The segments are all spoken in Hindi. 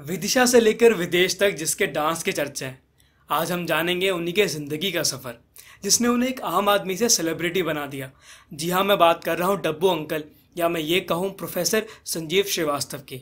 विदिशा से लेकर विदेश तक जिसके डांस के चर्चे हैं आज हम जानेंगे उन्हीं के ज़िंदगी का सफ़र जिसने उन्हें एक आम आदमी से सेलिब्रिटी बना दिया। जी हाँ मैं बात कर रहा हूँ डब्बू अंकल या मैं ये कहूँ प्रोफेसर संजीव श्रीवास्तव की।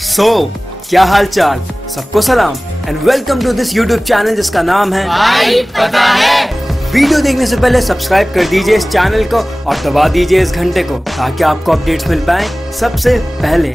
सो so, क्या हाल चाल सबको सलाम and welcome to this YouTube channel जिसका नाम है भाई पता है। वीडियो देखने से पहले सब्सक्राइब कर दीजिए इस चैनल को और दबा दीजिए इस घंटे को ताकि आपको अपडेट्स मिल पाए सबसे पहले।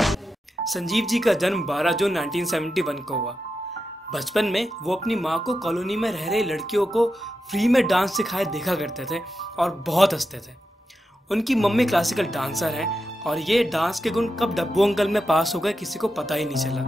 संजीव जी का जन्म 12 जून 1971 को हुआ। बचपन में वो अपनी माँ को कॉलोनी में रह रही लड़कियों को फ्री में डांस सिखाए देखा करते थे और बहुत हँसते थे। उनकी मम्मी क्लासिकल डांसर हैं और ये डांस के गुण कब डब्बू अंकल में पास हो गए किसी को पता ही नहीं चला।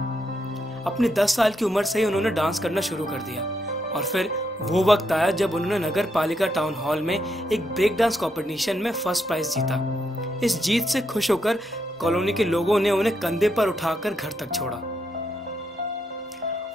अपने 10 साल की उम्र से ही उन्होंने डांस करना शुरू कर दिया और फिर वो वक्त आया जब उन्होंने नगर पालिका टाउन हॉल में एक ब्रेक डांस कॉम्पिटिशन में फ़र्स्ट प्राइज जीता। इस जीत से खुश होकर कॉलोनी के लोगों ने उन्हें कंधे पर उठाकर घर तक छोड़ा।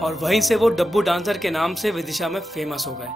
और वहीं से वो डब्बू डांसर के नाम से विदिशा में फ़ेमस हो गए।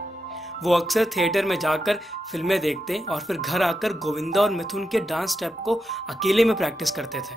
वो अक्सर थिएटर में जाकर फ़िल्में देखते और फिर घर आकर गोविंदा और मिथुन के डांस स्टेप को अकेले में प्रैक्टिस करते थे।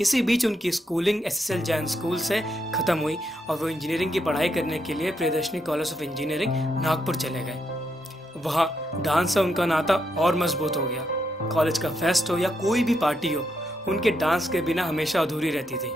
इसी बीच उनकी schooling S S Jain school से ख़त्म हुई और वो इंजीनियरिंग की पढ़ाई करने के लिए Priyadarshini college of engineering Nagpur चले गए। वहाँ डांस से उनका नाता और मज़बूत हो गया। कॉलेज का फेस्ट हो या कोई भी पार्टी हो उनके डांस के बिना हमेशा अधूरी रहती थी।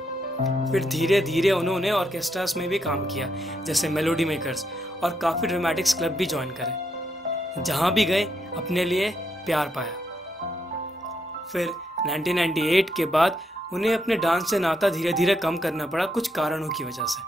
फिर धीरे धीरे उन्होंने ऑर्केस्ट्रास में भी काम किया, जैसे मेलोडी मेकर्स और काफ़ी ड्रामेटिक्स क्लब भी ज्वाइन करे। जहाँ भी गए, अपने लिए प्यार पाया। फिर 1998 के बाद उन्हें अपने डांस से नाता धीरे धीरे कम करना पड़ा कुछ कारणों की वजह से।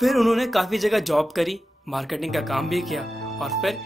फिर उन्होंने काफ़ी जगह जॉब करी मार्केटिंग का काम भी किया और फिर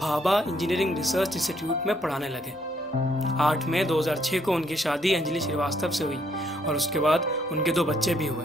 भाभा इंजीनियरिंग रिसर्च इंस्टीट्यूट में पढ़ाने लगे। आठ मई 2006 को उनकी शादी अंजलि श्रीवास्तव से हुई और उसके बाद उनके दो बच्चे भी हुए।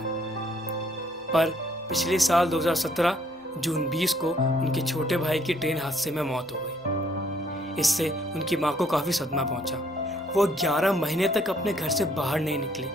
पर पिछले साल 2017 जून 20 को उनके छोटे भाई की ट्रेन हादसे में मौत हो गई। इससे उनकी माँ को काफ़ी सदमा पहुँचा। वो 11 महीने तक अपने घर से बाहर नहीं निकली।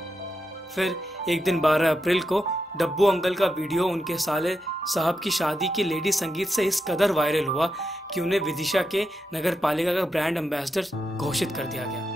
फिर एक दिन 12 अप्रैल को डब्बू अंकल का वीडियो उनके साले साहब की शादी की लेडी संगीत से इस कदर वायरल हुआ कि उन्हें विदिशा के नगर पालिका का ब्रांड एम्बेसडर घोषित कर दिया गया।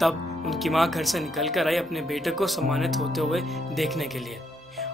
तब उनकी माँ घर से निकल कर आई अपने बेटे को सम्मानित होते हुए देखने के लिए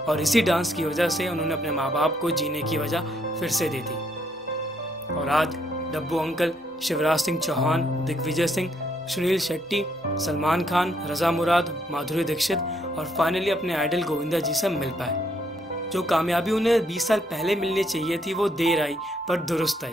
और इसी डांस की वजह से उन्होंने अपने माँ बाप को जीने की वजह फिर से दे दी। और आज डब्बू अंकल शिवराज सिंह चौहान, दिग्विजय सिंह सुनील शेट्टी, सलमान खान, रजा मुराद, माधुरी दीक्षित और फाइनली अपने आइडल गोविंदा जी से मिल पाए। जो कामयाबी उन्हें 20 साल पहले मिलनी चाहिए थी, वो देर आई, पर दुरुस्त आई।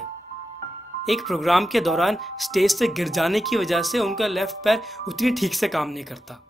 एक प्रोग्राम के दौरान स्टेज से गिर जाने की वजह से उनका लेफ़्ट पैर उतनी ठीक से काम नहीं करता।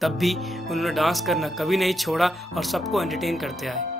तब भी उन्होंने डांस करना कभी नहीं छोड़ा और सबको एंटरटेन करते आए।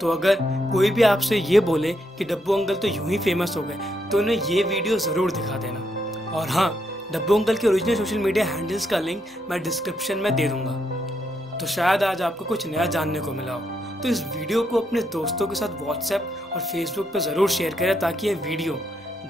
तो अगर कोई भी आपसे ये बोले कि डब्बू अंकल तो यूँ ही फ़ेमस हो गए तो उन्हें ये वीडियो ज़रूर दिखा देना। और हाँ डब्बू अंकल के ओरिजिनल सोशल मीडिया हैंडल्स का लिंक मैं डिस्क्रिप्शन में दे दूँगा। तो शायद आज आपको कुछ नया जानने को मिला हो। तो इस वीडियो को अपने दोस्तों के साथ व्हाट्सएप और फेसबुक पर ज़रूर शेयर करें ताकि ये वीडियो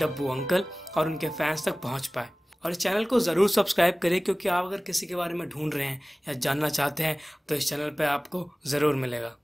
डब्बू अंकल और उनके फैंस तक पहुँच पाए। और इस चैनल को ज़रूर सब्सक्राइब करें क्योंकि आप अगर किसी के बारे में ढूंढ रहे हैं या जानना चाहते हैं तो इस चैनल पर आपको ज़रूर मिलेगा।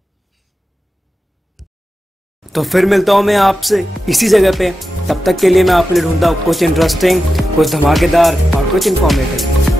तो फिर मिलता हूँ मैं आपसे इसी जगह पे। तब तक के लिए मैं आपके लिए ढूंढता हूँ कुछ इंटरेस्टिंग कुछ धमाकेदार और कुछ इन्फॉर्मेटिव